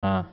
啊。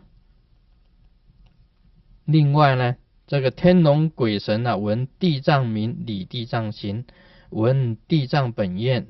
另外呢，这个天龙鬼神啊，闻地藏名，理地藏行，闻地藏本愿，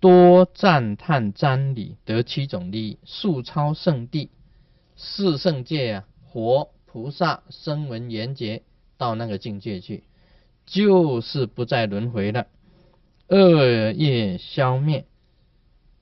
多赞叹瞻礼，得七种利益，速超圣地，四圣界啊，活菩萨声闻缘觉到那个境界去，就是不再轮回了，恶业消灭，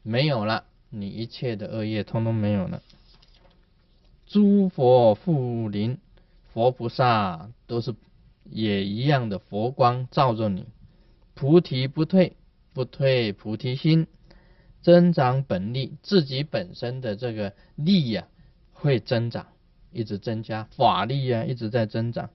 没有了，你一切的恶业通通没有了。诸佛护临，佛菩萨都是也一样的佛光照着你，菩提不退，不退菩提心，增长本力，自己本身的这个力呀会增长，一直增加法力呀一直在增长，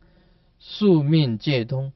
宿命皆通，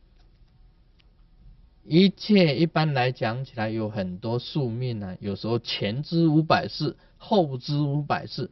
一切一般来讲起来有很多宿命啊，有时候前知五百世，后知五百世。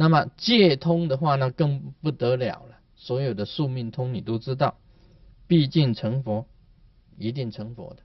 那么借通的话呢，更不得了了。所有的宿命通你都知道，毕竟成佛，一定成佛的。